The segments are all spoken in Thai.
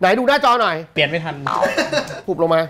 ไหนดูหน้าจอหน่อย เปลี่ยนไม่ทันหุบลงมา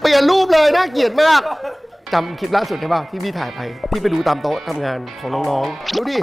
เปลี่ยนรูปเลยน่าเกลียดมากจำคลิปล่าสุดได้ป่ะที่พี่ถ่ายไป ที่ไปดูตามโต๊ะทำงานของน้องๆดูดิ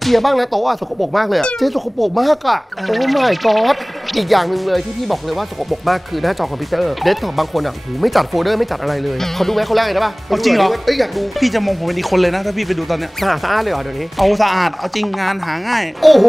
เคลียร์บ้างนะโต๊ะอะสกปรกมากเลยอะเจ๊สกปรกมากอะโอ้ my god อีกอย่างหนึ่งเลยที่พี่บอกเลยว่าสกปรกมากคือหน้าจอคอมพิวเตอร์เดสก์ท็อปบางคนอะโหไม่จัดโฟลเดอร์ไม่จัดอะไรเลยเขาดูไหมเขาแรกเลยได้ป่ะเอาจริงเหรอ เอ้ยอยากดูพี่จะมองผมเป็นอีกคนเลยนะ ถ้าพี่ไปดูตอนเนี้ยสะอาดสะอ้านเลยเหรอเดี๋ยวนี้ เอาสะอาด เอาจริงงานหาง่าย โอ้โห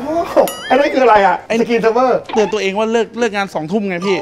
พ่ออันนั้นคืออะไรอะไอ้ screen saver เตือนตัวเองว่าเลิกเลิกงานสองทุ่มไงพี่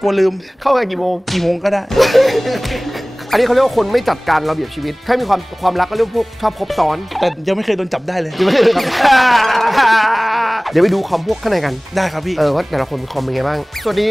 กลัวลืมเข้างานกี่โมง กี่โมงก็ได้ อันนี้เขาเรียกว่าคนไม่จัดการระเบียบชีวิตถ้ามีความความรักก็เรียกว่าพวกชอบคบซ้อน แต่ยังไม่เคยโดนจับได้เลย ยังไม่ได้ครับ เดี๋ยวไปดูคอมพวกข้างในกัน ได้ครับพี่ เออว่าแต่ละคนมีคอมเป็นไงบ้าง สวัสดี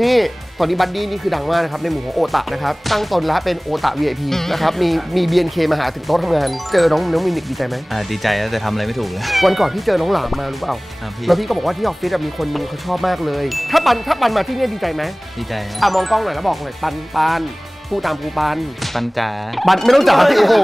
นี่ตอนนี้บัดดี้นี่คือดังมากนะครับ ในหมู่ของโอตะนะครับ ตั้งตนละเป็นโอตะ VIP นะครับ มีมี BNK มาหาถึงโต๊ะทำงาน เจอน้องน้องมินิกดีใจไหมอ่าดีใจแล้วแต่ทำอะไรไม่ถูกเลยวันก่อนพี่เจอน้องหลามมารู้เปล่าอ่าพี่แล้วพี่ก็บอกว่าที่ออฟฟิศอะมีคนนึงเขาชอบมากเลย ถ้าปันถ้าปันมาที่เนี่ยดีใจไหมดีใจนะอะมองกล้องหน่อยแล้วบอกหน่อยปันปัน พูดตามกูปันปัญจาปันไม่ต้องจ่าสิโอ้โห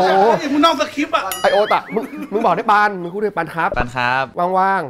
มึงนอกสคริปต์อะไอโอตะมึงมึงบอกได้ปานมึงพูดด้วยปานครับปันครับว่างว่าง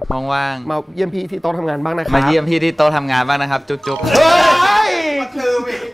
ๆมาเยี่ยมพี่ที่โต๊ะทำงานบ้างนะคๆรับมาเยี่ยมพี่ที่โต๊ะทำงานบ้างนะครับ จุ๊บจุ๊บเฮ้ย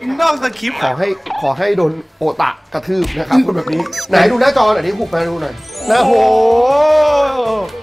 มึงนอกสคริปต์ขอให้ขอให้โดนโอตะกระทืบนะครับพูดแบบนี้ ไหนดูหน้าจอหน่อยดิหุบมาดูหน่อยนะโห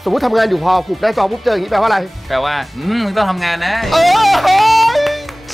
สมมติทำงานอยู่พอหุบหน้าจอปุ๊บเจออย่างนี้แปลว่าอะไร แปลว่า อืมมึงต้องทำงานนะเออเฮ้ยเ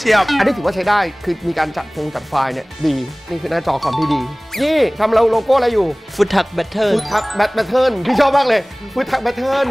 ฉียบ อันนี้ถือว่าใช้ได้คือมีการจัดฟงจัดไฟล์เนี่ยดี นี่คือหน้าจอคอมที่ดี นี่ทำเราโลโก้อะไรอยู่ Food Truck Battle Food Truck แบท Battle พี่ชอบมากเลย Food Truck Battle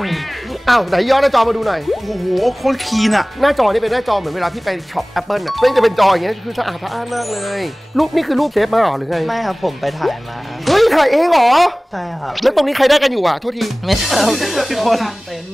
อ้าวไหนย้อนหน้าจอมาดูหน่อย โอ้โหโคตร clean อะหน้าจอนี่เป็นหน้าจอเหมือนเวลาพี่ไปช็อป Apple อะเป็นจะเป็นจออย่างเงี้ยคือสะอาดสะอ้านมากเลย รูปนี่คือรูปเซฟมาเหรอหรือไงไม่ครับผมไปถ่ายมาเฮ้ยถ่ายเองเหรอใช่ครับแล้วตรงนี้ใครได้กันอยู่อะโทษทีไม่ครับทุกคน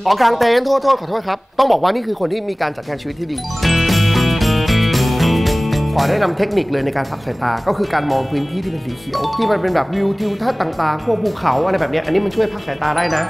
ออกกลางเต็นท์โทษโทษขอโทษครับ ต้องบอกว่านี่คือคนที่มีการจัดการชีวิตที่ดี ขอแนะนำเทคนิคเลยในการพักสายตา ก็คือการมองพื้นที่ที่เป็นสีเขียว ที่มันเป็นแบบวิวทิวทัศน์ต่างๆ พวกภูเขาอะไรแบบเนี้ยอันนี้มันช่วยพักสายตาได้นะ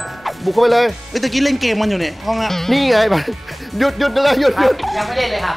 บุกเข้าไปเลยเฮ้ยตะกี้เล่นเกมมันอยู่เนี่ยห้องอะนี่ไงบัดหยุดหยุดเลยหยุดหยุดยังไม่ได้เลยครับ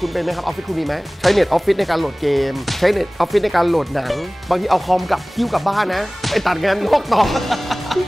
คุณเป็นไหมครับออฟฟิศคุณมีไหมใช้เน็ตออฟฟิศในการโหลดเกม ใช้เน็ตออฟฟิศในการโหลดหนัง บางทีเอาคอมกลับหิ้วกลับบ้านนะไปตัดงานนอกต่อ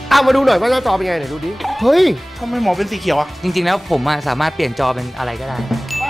เอามาดูหน่อยว่าหน้าจอเป็นไงไหนดูดิเฮ้ยทำไมจอเป็นสีเขียวอะจริงๆแล้วผมอะสามารถเปลี่ยนจอเป็นอะไรก็ได้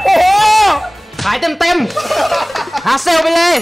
โอ้โห ขายเต็มๆหาเซลล์ไปเลย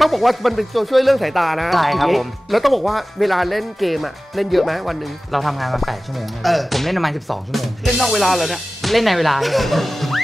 ต้องบอกว่ามันเป็นตัวช่วยเรื่องสายตานะใช่ครับทีนี้ผม แล้วต้องบอกว่าเวลาเล่นเกมอะเล่นเยอะไหมวันหนึ่งเราทำงานมา8ชั่วโมงเลยเออ ผมเล่นประมาณ 12 ชั่วโมง เล่นนอกเวลาเหรอเนี่ย เล่นในเวลาเนี่ย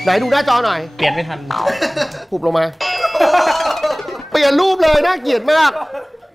ไหนดูหน้าจอหน่อยเปลี่ยนไม่ทันหุบลงมา เปลี่ยนรูปเลยน่าเกลียดมาก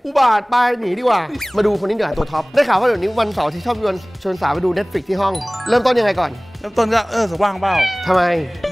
อุบาทว์ไปหนีดีกว่า มาดูคนนี้ดีกว่าตัวท็อป ได้ข่าวว่าเดี๋ยวนี้วันเสาร์ที่ชอบชวนชวนสาวไปดู Netflix ที่ห้อง เริ่มต้นยังไงก่อน เริ่มต้นก็เออสว่างเปล่าทำไม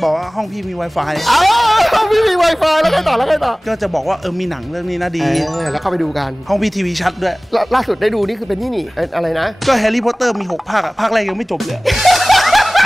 บอกว่าห้องพี่มี Wi-Fi อ้าวพี่มี Wi-Fi แล้วไงต่อแล้วไงต่อก็จะบอกว่าเออมีหนังเรื่องนี้นะดี เออแล้วเข้าไปดูกัน ห้องพี่ทีวีชัดด้วย ล่าล่าสุดได้ดูนี่คือเป็นนี่นี่เอ่ออะไรนะ ก็แฮร์รี่พอตเตอร์มี 6 ภาคอะภาคแรกยังไม่จบเลย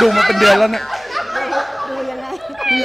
ดูมาเป็นเดือนแล้วเนี่ย ดูยังไง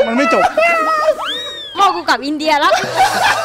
มันไม่จบพ่อ กูกลับอินเดียแล้ว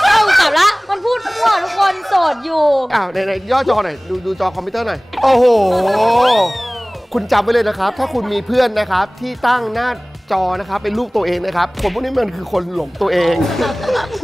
พ่อกูกลับแล้วมันพูดมั่วทุกคนโสดอยู่อ้าวไหนๆย่อจอหน่อยดูดูจอคอมพิวเตอร์หน่อยโอ้โห คุณจำไว้เลยนะครับ ถ้าคุณมีเพื่อนนะครับที่ตั้งหน้าจอนะครับเป็นรูปตัวเองนะครับคนพวกนี้มันคือคนหลงตัวเอง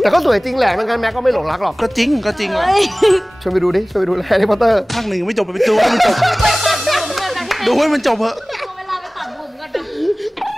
แต่ก็สวยจริงแหละไมันกันแม็กก็ไม่หลงรักหรอกก็จริงก็จริงว่ะเฮ้ยชวนไปดูดิชวนไปดูแฮร์รี่พอตเตอร์ภาคหนึ่งยังไม่จบไปดูให้มันจบไปตัดผมกันนะที่ดูให้มันจบเถอะเวลาไปตัดผมกันนะ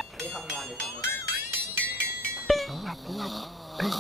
ตังโม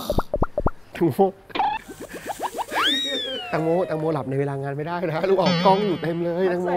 ตังโมตังโมหลับในเวลางานไม่ได้นะลูกออกกล้องอยู่เต็มเลยตังโม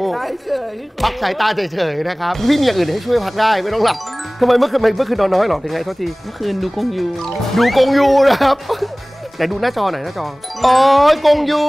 พักสายตาเฉยๆนะครับ พี่มีอย่างอื่นให้ช่วยพักได้ไม่ต้องหลับทำไมเมื่อคืนเมื่อคืนนอนน้อยหรอถึงไงโทษที เมื่อคืนดูกงยู ดูกงยูนะครับ ไหนดูหน้าจอหน่อยหน้าจอโอ้ยกงยู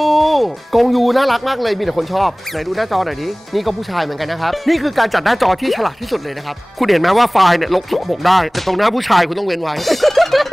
กงยูน่ารักมากเลยมีแต่คนชอบไหนดูหน้าจอหน่อยดินี่ก็ผู้ชายเหมือนกันนะครับนี่คือการจัดหน้าจอที่ฉลาดที่สุดเลยนะครับคุณเห็นไหมว่าไฟล์เนี่ยลบสกปรกได้ แต่ตรงหน้าผู้ชายคุณต้องเว้นไว้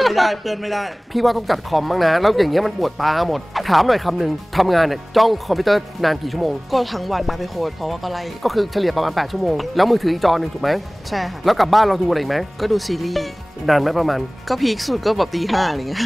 ไม่ได้เปื้อนไม่ได้ พี่ว่าต้องจัดคอมบ้างนะ แล้วอย่างเงี้ยมันปวดตาหมด ถามหน่อยคำหนึ่งทำงานเนี่ยจ้องคอมพิวเตอร์นานกี่ชั่วโมง ก็ทั้งวันนะไปโค้ดเพราะว่าก็ไล่ก็คือเฉลี่ยประมาณ 8 ชั่วโมง แล้วมือถืออีกจอหนึ่งถูกไหมใช่ค่ะแล้วกลับบ้านเราดูอะไรอีกไหมก็ดูซีรีส์ นานไหมประมาณ ก็พีคสุดก็แบบตีห้าอะไรเงี้ย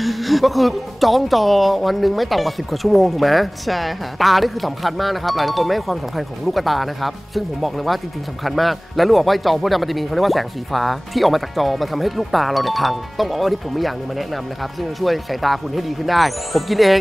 ก็คือจ้องจอวันหนึ่งไม่ต่ำกว่า 10 กว่าชั่วโมงถูกไหมใช่ค่ะ ตานี่คือสำคัญมากนะครับ หลายคนไม่ให้ความสำคัญของลูกตานะครับ ซึ่งผมบอกเลยว่าจริงๆสำคัญมาก แล้วรู้บอกว่าไอ้จอพวกนี้มันจะมีเขาเรียกว่าแสงสีฟ้าที่ออกมาจากจอมันทำให้ลูกตาเราเนี่ยพัง ต้องบอกว่าที่ผมมีอย่างหนึงมาแนะนำนะครับ ซึ่งจะช่วยสายตาคุณให้ดีขึ้นได้ ผมกินเอง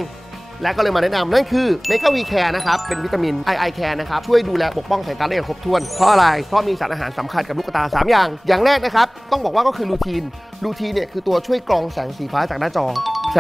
และก็เลยมาแนะนำนั่นคือ MEGA We Care นะครับเป็นวิตามิน II Care นะครับช่วยดูแลปกป้องสายตาได้อย่างครบถ้วน เพราะอะไร เพราะมีสารอาหารสำคัญกับลูกตา 3 อย่าง อย่างแรกนะครับต้องบอกว่าก็คือลูทีนลูทีนเนี่ยคือตัวช่วยกรองแสงสีฟ้าจากหน้าจอ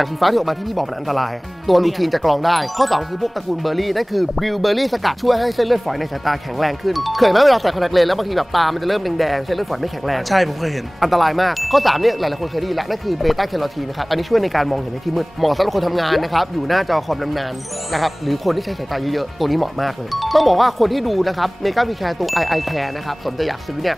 งสีฟ้าที่ออกมาที่พี่บอกมันอันตราย ตัวลูทีนจะกรองได้ ข้อ 2 คือพวกตระกูลเบอร์รี่นั่นคือบิลเบอร์รี่สกัดช่วยให้เส้นเลือดฝอยในสายตาแข็งแรงขึ้น เคยไหมเวลาใส่คอนแทคเลนส์แล้วบางทีแบบตา มันจะเริ่มแดงๆเส้นเลือดฝอยไม่แข็งแรง ใช่ผมเคยเห็น อันตรายมาก ข้อ3เนี่ยหลายๆคนเคยได้ยินแล้วนั่นคือเบต้าแคโรทีนนะครับ อันนี้ช่วยในการมองเห็นในที่มืด เหมาะสำหรับคนทำงานนะครับ อยู่หน้าจอคอมนานๆนะครับ หรือคนที่ใช้สายตาเยอะๆ ตัวนี้เหมาะมากเลย ต้องบอกว่าคนที่ดูนะครับ MEGA We Care ตัว II Care นะครับสนใจอยากซื้อเนี่ย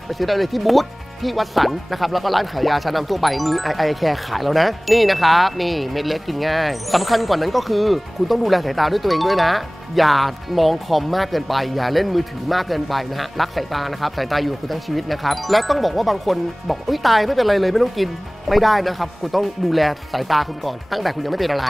ไปซื้อได้เลยที่บูธ ที่วัดสันนะครับ แล้วก็ร้านขายยาชั้นนำทั่วไปมี II Care ขายแล้วนะ นี่นะครับ นี่เม็ดเล็กกินง่ายสำคัญกว่านั้นก็คือ คุณต้องดูแลสายตาด้วยตัวเองด้วยนะ อย่ามองคอมมากเกินไป อย่าเล่นมือถือมากเกินไปนะฮะรักสายตานะครับสายตาอยู่กับคุณทั้งชีวิตนะครับและต้องบอกว่าบางคนบอกอุ้ยตายไม่เป็นไรเลยไม่ต้องกินไม่ได้นะครับ คุณต้องดูแลสายตาคุณก่อน ตั้งแต่คุณยังไม่เป็นอะไร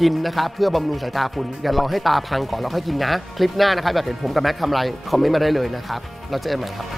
กินนะครับเพื่อบำรุงสายตาคุณ อย่ารอให้ตาพังก่อนแล้วค่อยกินนะ คลิปหน้านะครับอยากเห็นผมกับแม็กทำอะไร คอมเมนต์มาได้เลยนะครับ เราเจอกันใหม่ครับ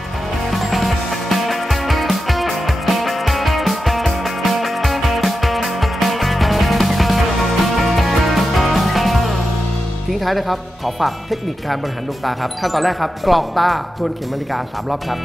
งท้ายนะครับ ขอฝากเทคนิคการบริหารดวงตาครับขั้นตอนแรกครับกรอกตาทวนเข็มนาฬิกา 3 รอบครับ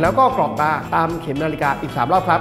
แล้วก็กรอกตาตามเข็มนาฬิกาอีก 3 รอบครับ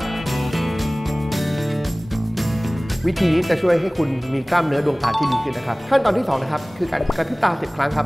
วิธีนี้จะช่วยให้คุณมีกล้ามเนื้อดวงตาที่ดีขึ้นนะครับ ขั้นตอนที่ 2 นะครับ คือการกระพริบตา10ครั้งครับ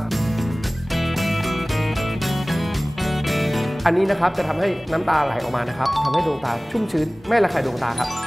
อันนี้นะครับจะทำให้น้ำตาไหลออกมานะครับทำให้ดวงตาชุ่มชื้นไม่ระคายดวงตาครับ